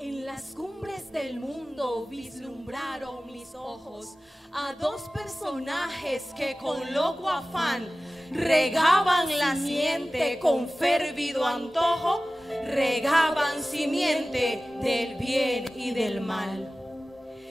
En las cumbres del mundo vislumbraron mis ojos a dos personajes que con loco afán regaban la simiente con férvido antojo, regaban simiente del bien y del mal.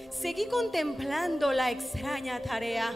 Seguí contemplando la extraña tarea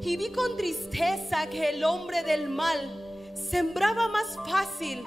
y vi con tristeza que el hombre del mal sembraba más fácil,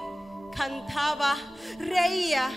cantaba, reía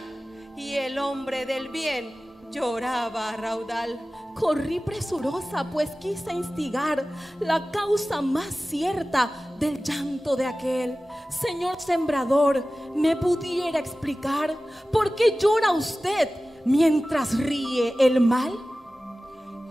y el hombre del bien lloraba a raudal. Corrí presurosa, pues quise instigar la causa más cierta del llanto de aquel. Señor sembrador, ¿me pudiera explicar por qué llora usted mientras ríe el mal?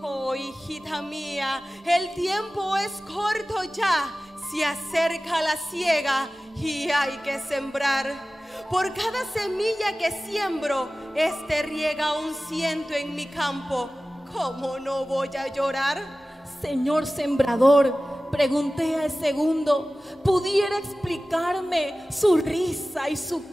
Oh, hijita mía, el tiempo es corto ya, se acerca la ciega y hay que sembrar. Por cada semilla que siembro, este riega un ciento en mi campo. ¿Cómo no voy a llorar? Señor sembrador, pregunté al segundo, ¿pudiera explicarme su risa y su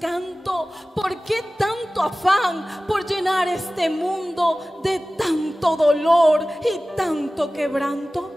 canto? ¿Por qué tanto afán por llenar este mundo de tanto dolor y tanto quebranto?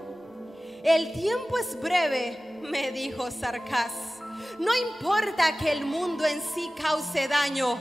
El tiempo es breve, me dijo Sarcás. No importa que el mundo en sí cause daño,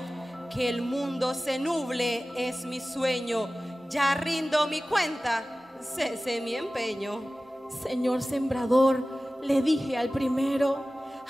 que el mundo se nuble es mi sueño. Ya rindo mi cuenta, cese mi empeño. Señor sembrador, le dije al primero,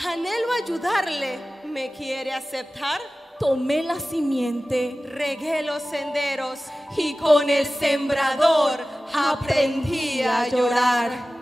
anhelo ayudarle, ¿me quiere aceptar? Tomé la simiente, regué los senderos y con el sembrador aprendí a llorar.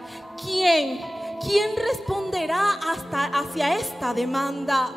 ¿Quién ¿quién responderá hasta hacia esta demanda?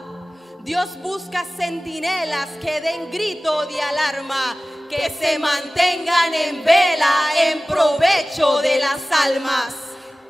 Dios busca centinelas que den grito de alarma, que se mantengan en vela en provecho de las almas.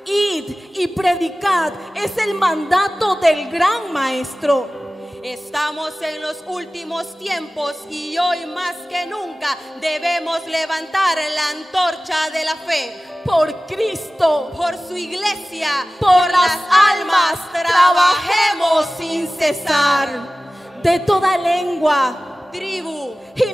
Id y predicad es el mandato del gran maestro. Estamos en los últimos tiempos y hoy más que nunca debemos levantar la antorcha de la fe. Por Cristo, por su iglesia, por, las almas, trabajemos sin cesar. De toda lengua, tribu y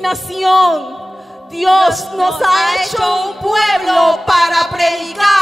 nación. Dios nos ha hecho un pueblo para predicar